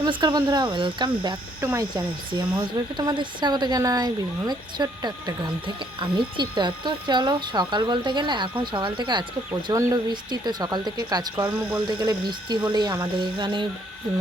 নমস্কার বন্ধুরা welcome back to my channel CM house বইকে তোমাদের স্বাগত জানাই বীরভূমের ছোট্ট একটা গ্রাম থেকে। আমি চিতা। তো চলো, সকাল বলতে গেলে, এখন সকাল থেকে আজকে প্রচণ্ড বৃষ্টি। তো সকাল থেকে কাজকর্ম বলতে গেলে, বৃষ্টি হলেই আমাদের এখানে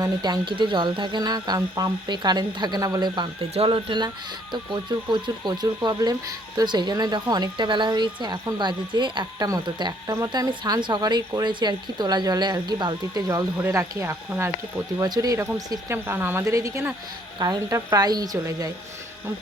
মানে ট্যাঙ্কিতে জল থাকে না, কারণ পাম্পে কারেন্ট থাকে না বলে পাম্পে জল ওঠে না। তো প্রচুর প্রচুর প্রচুর প্রবলেম তো সেই জন্য দেখো, অনেকটা বেলা হয়ে এখন বাজে যে একটা মতো। তো একটা মতো আমি স্নান সকালেই করেছি আর কি, তোলা জলে আর কি, বালতিতে জল ধরে রাখি। এখন আর কি প্রতি বছরই এরকম সিস্টেম কারণ আমাদের এদিকে না কারেন্টটা প্রায়ই চলে যায়।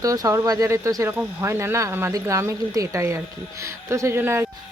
তো শহর বাজারে তো সেরকম হয় না না, আমাদের গ্রামে কিন্তু এটাই আর কি। তো সেই জন্য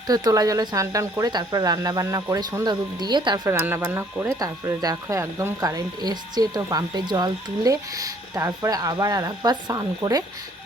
তো তোলা জলে স্নান টান করে তারপর রান্না বান্না করে সন্ধ্যা ধূপ দিয়ে তারপর রান্না বান্না করে তারপরে দেখো একদম কারেন্ট এসছে, তো পাম্পের জল তুলে তারপরে আবার আর একবার স্নান করে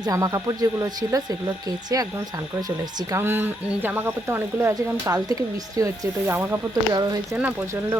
জামা কাপড় যেগুলো ছিল সেগুলো কেচে একদম স্নান করে চলে এসেছি। কারণ জামা কাপড় তো অনেকগুলো আছে, কারণ কাল থেকে বৃষ্টি হচ্ছে, তো জামা কাপড় তো জড়ো হয়েছে না প্রচণ্ড।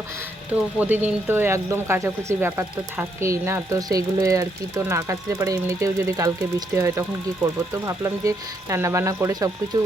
তো প্রতিদিন তো একদম কাচাকুচি ব্যাপার তো থাকেই না, তো সেইগুলো আর কি তো না কাচতে পারে। এমনিতেও যদি কালকে বৃষ্টি হয় তখন কি করব? তো ভাবলাম যে রান্নাবান্না করে সব কিছু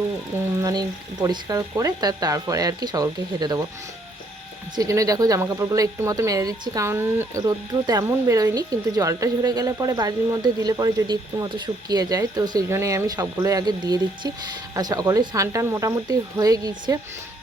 মানে পরিষ্কার করে তা তারপরে আর কি সকলকে খেতে দেবো। সেই জন্য দেখো জামা কাপড়গুলো একটু মতো মেরে দিচ্ছি, কারণ রৌদ্র তেমন বেরোয়নি, কিন্তু জলটা ঝরে গেলে পরে বাড়ির মধ্যে দিলে পরে যদি একটু মতো শুকিয়ে যায়, তো সেই জন্যই আমি সবগুলোই আগে দিয়ে দিচ্ছি। আর সকলে স্নান মোটামুটি হয়ে গিয়েছে।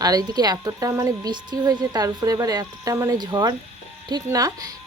আর এইদিকে এতটা মানে বৃষ্টি হয়েছে, তার উপরে এবার এতটা মানে ঝড় ঠিক না,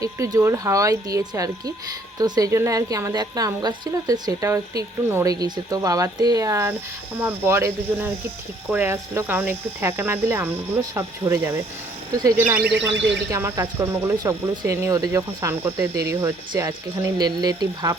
একটু জোর হাওয়াই দিয়েছে আর কি। তো সেই জন্য আর কি আমাদের একটা আম গাছ ছিল, তো সেটাও একটু একটু নড়ে গিয়েছে। তো বাবাতে আর আমার বর এ দুজনে আর কি ঠিক করে আসলো, কারণ একটু ঠেকা না দিলে আমগুলো সব ঝরে যাবে। তো সেই জন্য আমি দেখলাম যে এদিকে আমার কাজকর্মগুলো সবগুলো সেরে নিয়ে ওদের যখন স্নান করতে দেরি হচ্ছে, আজকে এখানে লেটলেটি ভাব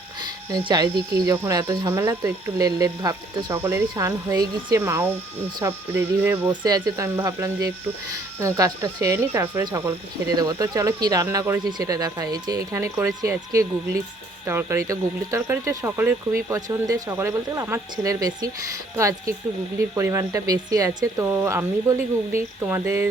চারিদিকে যখন এত ঝামেলা তো একটু লেট লেট ভাব, তো সকলেরই স্নান হয়ে গেছে, মাও সব রেডি হয়ে বসে আছে, তো আমি ভাবলাম যে একটু কাজটা সেরে নিই, তারপরে সকলকে খেতে দেবো। তো চলো কি রান্না করেছি সেটা দেখা, এই যে এখানে করেছি আজকে গুগলি তরকারি তো গুগলির তরকারি তো সকলের খুবই পছন্দের, সকলে বলতে গেলে আমার ছেলের বেশি। তো আজকে একটু গুগলির পরিমাণটা বেশি আছে। তো আমি বলি গুগলি তোমাদের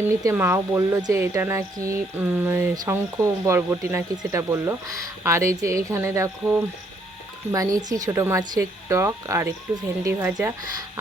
এমনিতে মাও বলল যে এটা নাকি শঙ্খ বরবটি নাকি সেটা বলল। আর এই যে এখানে দেখো বানিয়েছি ছোট মাছের টক আর একটু ভেন্ডি ভাজা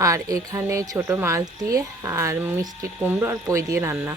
আর এখানে ছোট মাছ দিয়ে আর মিষ্টি কুমড়ো আর পই দিয়ে রান্না।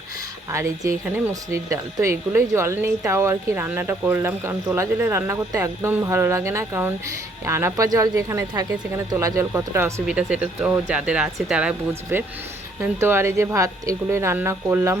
আর এই যে এখানে মুসুরির ডাল। তো এগুলোই জল নেই, তাও আর কি রান্নাটা করলাম। কারণ তোলা জলে রান্না করতে একদম ভালো লাগে না। কারণ আনাপা জল যেখানে থাকে সেখানে তোলা জল কতটা অসুবিধা, সেটা তো যাদের আছে তারা বুঝবে। তো আর এই যে ভাত, এগুলোই রান্না করলাম।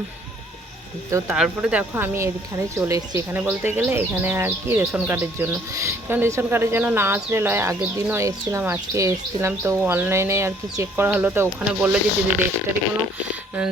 তো তারপরে দেখো আমি এখানে চলে এসেছি। এখানে বলতে গেলে এখানে আর কি রেশন কার্ডের জন্য। কারণ রেশন কার্ডের জন্য না আসলে লয়, আগের দিনও এসেছিলাম, আজকে এসেছিলাম, তো অনলাইনে আর কি চেক করা হলো। তো ওখানে বলল যে যদি রেজিস্টারি কোনো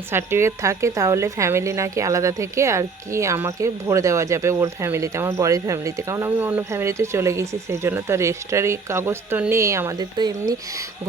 সার্টিফিকেট থাকে, তাহলে ফ্যামিলি নাকি আলাদা থেকে আর কি আমাকে ভরে দেওয়া যাবে ওর ফ্যামিলিতে আমার বড়ের ফ্যামিলিতে কারণ আমি অন্য ফ্যামিলিতে চলে গেছি সেই জন্য তো রেজিস্টারি কাগজ তো নেই। আমাদের তো এমনি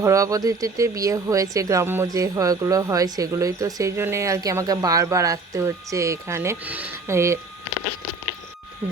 ঘরোয়া পদ্ধতিতে বিয়ে হয়েছে, গ্রাম্য যে হয়গুলো হয়, সেগুলোই তো সেই জন্যে আর কি আমাকে বারবার আসতে হচ্ছে। এখানে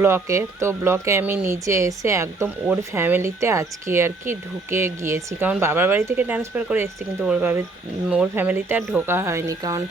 ব্লকে। তো ব্লকে আমি নিজে এসে একদম ওর ফ্যামিলিতে আজকে আর কি ঢুকে গিয়েছি। কারণ বাবার বাড়ি থেকে ট্রান্সফার করে এসেছি, কিন্তু ওর বাড়ি ওর ফ্যামিলিতে আর ঢোকা হয়নি। কারণ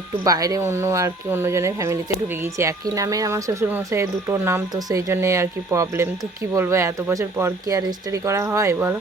একটু বাইরে অন্য আর কি অন্যজনের ফ্যামিলিতে ঢুকে গিয়েছি। একই নামে আমার শ্বশুরমশাইয়ের দুটো নাম, তো সেই জন্যে আর কি প্রবলেম তো কি বলব, এত বছর পর কি আর রেজিস্টারি করা হয় বলো?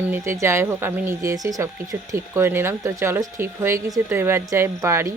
এমনিতে যাই হোক, আমি নিজে এসেই সব কিছু ঠিক করে নিলাম। তো চলো, ঠিক হয়ে গেছে। তো এবার যাই বাড়ি।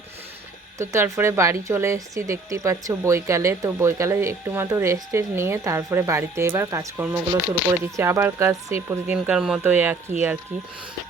তো তারপরে বাড়ি চলে এসেছি দেখতেই পাচ্ছ বৈকালে। তো বৈকালে একটু মাত্র রেস্ট নিয়ে তারপরে বাড়িতে এবার কাজকর্মগুলো শুরু করে দিচ্ছি। আবার কাজ সেই প্রতিদিনকার মতো একই আর কি।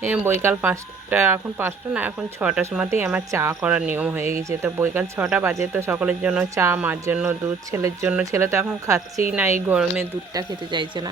এ, বৈকাল পাঁচটা এখন পাঁচটা না এখন ছটার সময়তেই আমার চা করার নিয়ম হয়ে গেছে তো বৈকাল ছটা বাজে তো সকলের জন্য চা মার জন্য দুধ ছেলের জন্য ছেলে তো এখন খাচ্ছেই না এই গরমে দুধটা খেতে চাইছে না।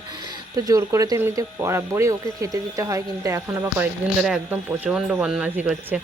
তো জোর করে তো এমনিতে বরাবরই ওকে খেতে দিতে হয় কিন্তু এখন আবার কয়েকদিন ধরে একদম প্রচণ্ড বদমাশি করছে।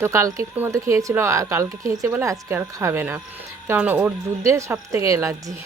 তো কালকে একটু মতো খেয়েছিল, আর কালকে খেয়েছে বলে আজকে আর খাবে না। কারণ ওর দুধে সব থেকে অ্যালার্জি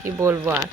কি বলব আর।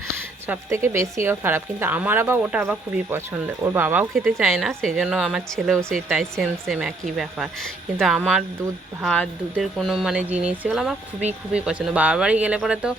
সব থেকে বেশিও খারাপ। কিন্তু আমার আবার ওটা আবার খুবই পছন্দ। ওর বাবাও খেতে চায় না সেই জন্য আমার ছেলেও সেই তাই সেম সেম একই ব্যাপার। কিন্তু আমার দুধ, ভাত, দুধের কোনো মানে জিনিস, এগুলো আমার খুবই খুবই পছন্দ। বাবার বাড়ি গেলে পরে তো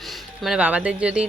মানে বাবাদের যদি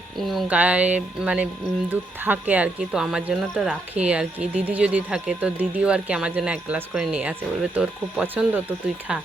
গায়ে মানে দুধ থাকে আর কি, তো আমার জন্য তো রাখেই আর কি। দিদি যদি থাকে, তো দিদিও আর কি আমার জন্য এক গ্লাস করে নিয়ে আসে। বলবে, তোর খুব পছন্দ, তো তুই খা।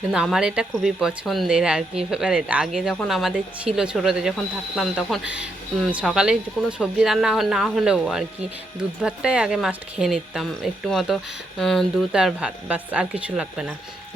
কিন্তু আমার এটা খুবই পছন্দের আর কি। আগে যখন আমাদের ছিল ছোটোতে, যখন থাকতাম, তখন সকালে কোনো সবজি রান্না না হলেও আর কি দুধ ভাতটাই আগে মাস্ট খেয়ে নিতাম। একটু মতো দুধ আর ভাত, বাস, আর কিছু লাগবে না।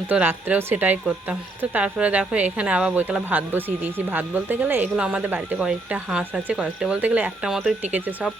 তো রাত্রেও সেটাই করতাম। তো তারপরে দেখো এখানে আবার বইকালে ভাত বসিয়ে দিয়েছি। ভাত বলতে গেলে এগুলো আমাদের বাড়িতে কয়েকটা হাঁস আছে, কয়েকটা বলতে গেলে একটা মতোই টিকেছে। সব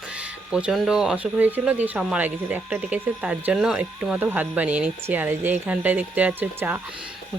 প্রচণ্ড অসুখ হয়েছিল, দিয়ে সব মারা গেছে। একটা টিকেছে, তার জন্য একটু মতো ভাত বানিয়ে নিচ্ছি। আর এই যে এখানটায় দেখতে পাচ্ছ চা।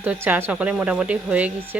তো চা সকালে মোটামুটি হয়ে গেছে।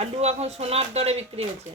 আলু এখন সোনার দরে বিক্রি হচ্ছে।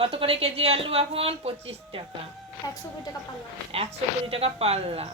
কত করে কেজি আলু এখন? পঁচিশ টাকা। একশো কুড়ি টাকা পাল্লা। একশো কুড়ি টাকা পাল্লা।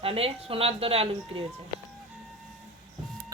তাহলে সোনার দরে আলু বিক্রি হচ্ছে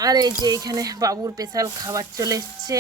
আর এই যে এখানে বাবুর স্পেশাল খাবার চলে এসছে।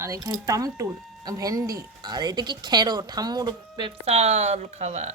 আর এখানে টামটুর ভেন্ডি আর এটা কি খেরো ঠাম্মুর স্পেশাল খাবার।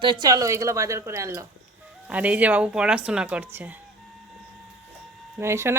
তো চলো এগুলো বাজার করে আনলো। আর এই যে বাবু পড়াশোনা করছে। না এসো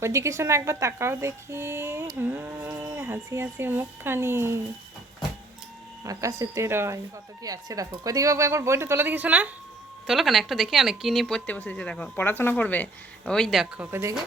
না ওদিকে শোনা একবার তাকাও দেখি। হুম, হাসি হাসি মুখখানি। আকাশেতে রয় কত কি আছে দেখো। কদিকে বাবু একবার বইটা তোলা দেখি শোনা। তোলো কেন? একটা দেখি আনে কি নিয়ে পড়তে বসেছে দেখো। পড়াশোনা করবে? ওই দেখো দেখি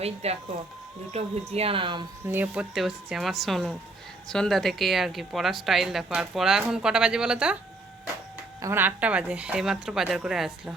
ওই দেখো দুটো ভুজিয়া নাম নিয়ে পড়তে বসেছে আমার সোনু। সন্ধ্যা থেকে আর কি পড়ার স্টাইল দেখো। আর পড়া এখন কটা বাজে বলো তো? এখন আটটা বাজে এইমাত্র বাজার করে আসলো।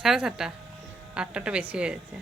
সাড়ে সাতটা। আটটাটা বেশি হয়ে গেছে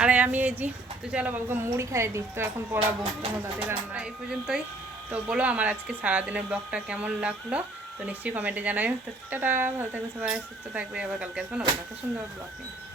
আরে আমি এই জি তো চলো বাবুকে মুড়ি খাই দিই, তো এখন পড়াবো। তোমার দাদের রান্না এই পর্যন্তই। তো বলো আমার আজকে সারাদিনের ব্লগটা কেমন লাগল? তো নিশ্চয়ই কমেন্টে জানাবে। তো টাটা, ভালো থাকবে সবাই, সুস্থ থাকবে, আবার কালকে আসব একটা সুন্দর ব্লগ নিয়ে।